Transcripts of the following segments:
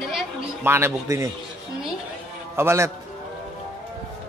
dari FB. Mana buktinya? Ini Apa lihat?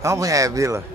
Kamu punya FB loh.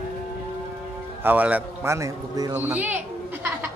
Apa lihat? Mana ya bukti lo menang? Iya.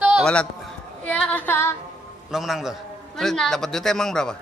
Tuh. Apa lihat? Ya. Lo menang tuh. Terus Menang. dapat duitnya emang berapa?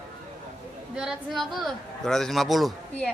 250. 250. Iya.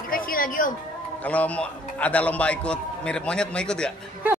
Dikasih lagi om. Kalau mau ada lomba ikut mirip monyet mau ikut gak?